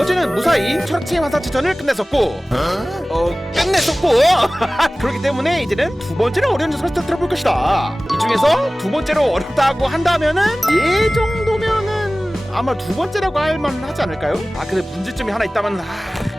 어제는 무사히 철학체의 환상체전을 끝냈었고 어? 끝냈었고. 그렇기 때문에 이제는 두 번째로 어려운 녀석을 터뜨려볼 것이다. 이 중에서 두 번째로 어렵다고 한다면은 이 정도면은 아마 두 번째라고 할 만하지 않을까요? 아 근데 문제점이 하나 있다면 아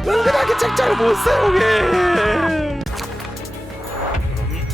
은근하게 책자를 못 사용해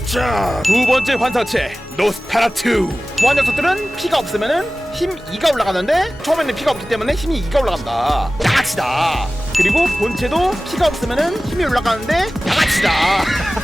자, 두 번째 환상체 노스 페라투. 보안 녀석들은 피가 없으면은 힘 2가 올라가는데 처음에는 피가 없기 때문에 힘이 2가 올라간다. 양아치다. 그리고 본체도 피가 없으면은 힘이 올라가는데 양아치다.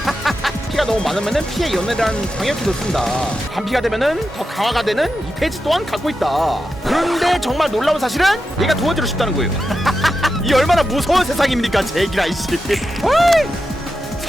피가 너무 많으면은 피해 연애라는 방역기도 쓴다. 반피가 되면은 더 강화가 되는 이 페이지 또한 갖고 있다. 그런데 정말 놀라운 사실은 얘가 두 번째로 쉽다는 거예요. 이 얼마나 무서운 세상입니까, 제기라 이씨.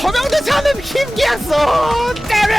어이! 서명대 사는 힘기였어. 때려!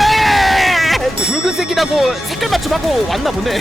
붉은색이라고 색깔 맞춤하고 왔나 보네.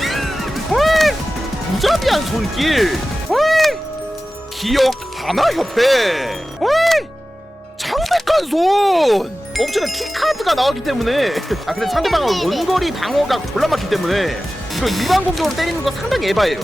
헐! 무자비한 손길. 헐! 기억 하나 협회. 헐! 창백한 손. 엄청난 키카드가 나왔기 때문에. 아 근데 상대방은 원거리 방어가 졸라 많기 때문에 이거 일반 공격으로 때리는 거 상당히 에바예요.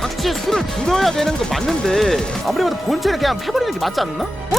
박쥐의 수를 줄여야 되는 거 맞는데 아무리 봐도 본체를 그냥 패버리는 게 맞지 않나? 헐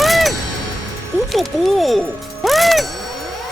꼬꼬꼬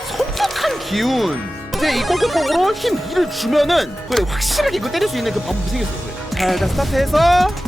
섬뜩한 기운. 이제 이 꼬꼬꼬로 힘 2를 주면은 그래 확실하게 이거 때릴 수 있는 그 방법이 생겼어 그래 자 일단 스타트해서.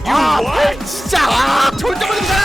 아 뭘, 진짜. 아 절대 못 이기잖아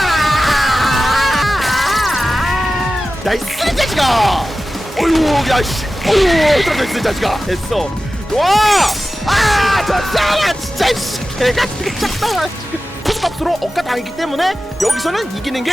야이 쓰레 자식아. 어휴 야씨. 어휴 떨어져 있어 이 자식아. 됐어. 와아 저 싸야 진짜 씨. 개같은 게 짝다가 지금. 코스값으로 억가 당했기 때문에 여기서는 이기는 게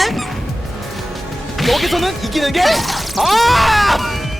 여기서는 이기는 게 아!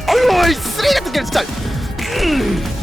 아유, 이 쓰레기 같은 게 진짜. 음.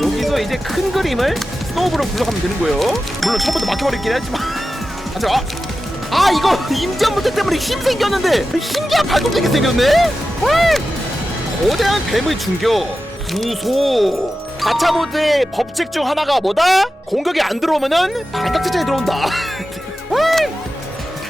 여기서 이제 큰 그림을 스노우볼로 분석하면 되는 거예요. 물론 처음부터 막혀버리긴 했지만. 아, 저, 아, 아 이거 임전 문제 때문에 힘 생겼는데 신기한 발동되게 생겼네. 헐! 거대한 뱀의 중격, 부소. 가차 모드의 법칙 중 하나가 뭐다? 공격이 안 들어오면은 반격 체제에 들어온다. 헐!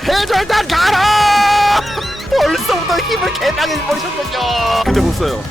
해절단 가라! 벌써부터 힘을 개방해 버리셨군요. 근데 못 써요.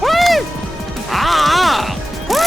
헐! 아! 헐!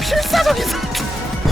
필사적인 사-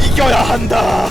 이겨야 한다.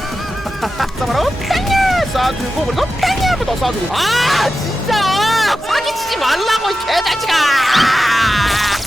바로 빵야 쏴주고 그리고 빵야 한번 더 쏴주고. 아 진짜 사기치지 말라고 이 개자식아.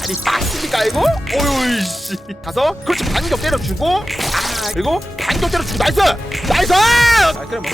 아니 빡치니까 이거? 어휴 씨. 가서 그렇지 반격 때려주고 아 그리고 반격 때려주고 나이스 나이스. 아 그래 뭐.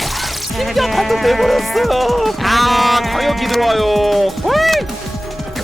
신기한 판독 내버렸어요. 아, 광역이 들어와요. 헐!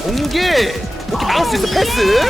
경계. 이렇게 막을 수 있어, 패스.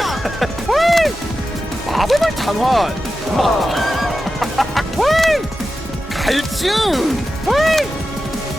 헐! 마법을 단환. 헐! 갈증. 헐!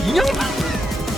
인형방.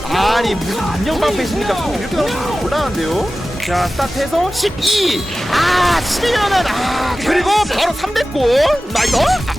아니, 무슨 인형 방패십니까? 또 이렇게 나오면 곤란한데요? 자, 스타트해서 12. 아, 11년은, 아, 그리고 바로 300골. 나이스. 아,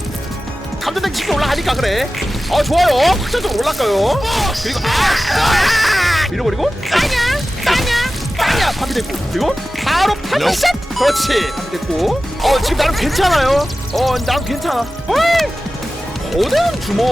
감전된 치기 올라가니까 그래. 어 좋아요. 확정적으로 올라가요. 그리고 아, 아 밀어버리고 따냐 따냐 따냐 파괴 됐고 그리고 바로 파괴샷. 그렇지 파괴 됐고. 어 지금 나름 괜찮아요. 어 나름 괜찮아. 어이 거대한 주먹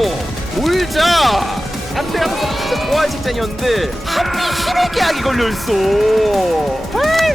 몰자. 안돼 하면서 진짜 좋아할 직전이었는데 한비 힘의 계약이 걸려있어. 어이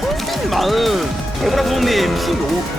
텅빈 마음. 대브라 부모님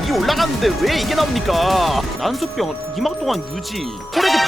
힘2 올라갔는데 왜 이게 나옵니까? 난수병 2막 동안 유지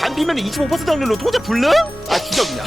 반피면 25% 확률로 토제 불능? 아 주적이냐?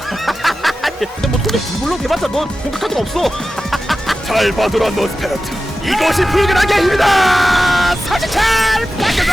근데 뭐 토제 불불러 대봤자 너 공격 카드가 없어. 잘 봐두라 노스페라트 이것이 불길하게 힘이다! 사지찰 바뀌어서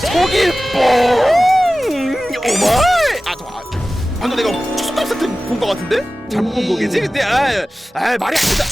속일뽕 오마이! 아 좋아 방금 내가 추석감 세트 본거 같은데? 잘못 본 거겠지? 근데 아, 아 말이 안 된다.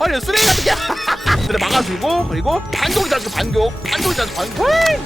아, 아니 쓰레기 같은 게. 그래 막아주고 그리고 반격이 자주 반격 반격이 자주 반격 헐!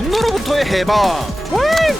분노로부터의 해방 헐!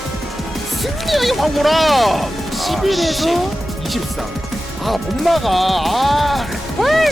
승리의 황홀함 11에서 23아못 막아 아 헐!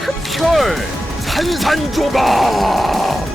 흡혈 산산조각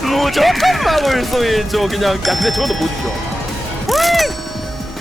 무조건 막을 수 있죠 그냥 야 근데 저것도 못 이겨 헐!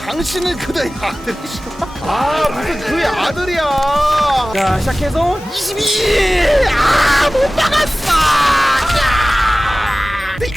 당신은 그대의 아들이시오. 아 무슨 그의 아들이야. 자 시작해서 22. 아못 막았어.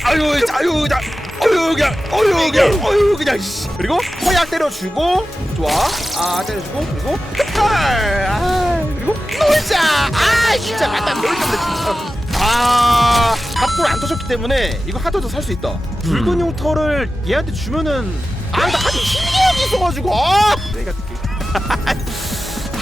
아유 아유 자. 어유 그냥 어유 그냥 어유 그냥 씨. 그리고 허약 때려주고 좋아. 아 때려주고 그리고 흑발! 아 그리고 놀자! 아 진짜 맞다 놀자 진짜. 아 탁구를 안 터졌기 때문에 이거 하드도 살수 있다. 붉은 흉터를 얘한테 주면은 아나 하도 힘이 있어가지고 아! 내가 듣기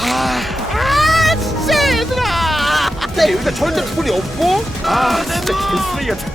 아, 아 진짜 얘들아! 네 일단 절대 투볼이 없고 아 진짜 개쓰레기 같아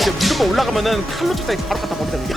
지금 위로만 올라가면은 칼로 쪽다이 바로 갖다 버리는 게.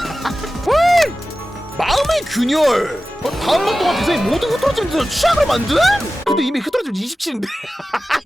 마음의 균열. 어, 다음 번 동안 대상이 모두 흐트러지면서 취약으로 만든? 근데 이미 흐트러지면 27인데.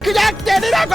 그냥 때리라고!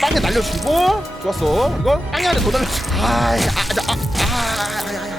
땅에 날려주고 좋았어. 이거 땅에 안에 더 날려주고. 아이, 아, 아, 아, 아이, 아이, 아이,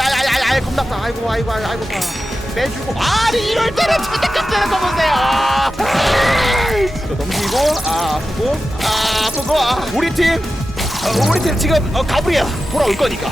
아이, 아이, 아이, 아이, 겁났다. 아이고, 아이고, 아이고, 아이고. 빼주고. 아니 이럴 때는 채택값 되는 보세요. 넘기고, 아, 아프고, 아, 아프고, 아. 우리 팀 어, 우리 팀 지금 어, 가브리엘 돌아올 거니까.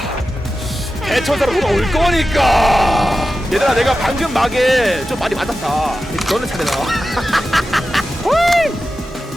대천사로 돌아올 거니까. 얘들아 내가 방금 막에 좀 많이 맞았다. 너는 헐!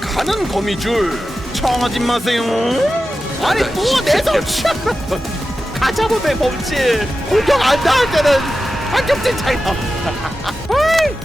가는 거미줄. 청하지 마세요. 아니 또내손 취하면 가자보배 범실 공격 안 나올 때는 한 겹째 차이 나 헐!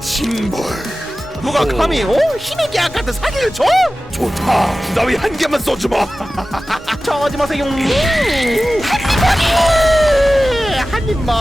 징벌 누가 감히 어? 계약 같은 사기를 줘? 좋다. 부담이 한 개만 써주마. 정하지 마세요. 한 입만이 한 입만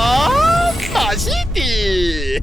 맛있디